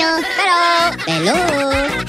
hello, hello, hello.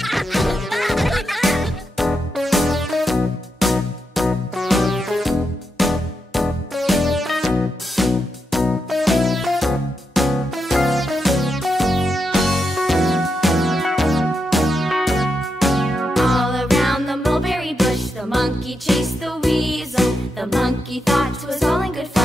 The monkey chased the weasel. The monkey thought it was all in good fun.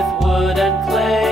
with wood and clay.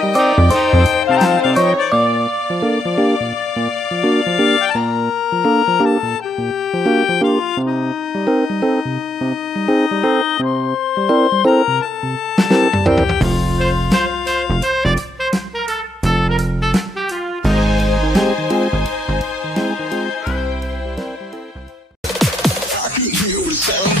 something.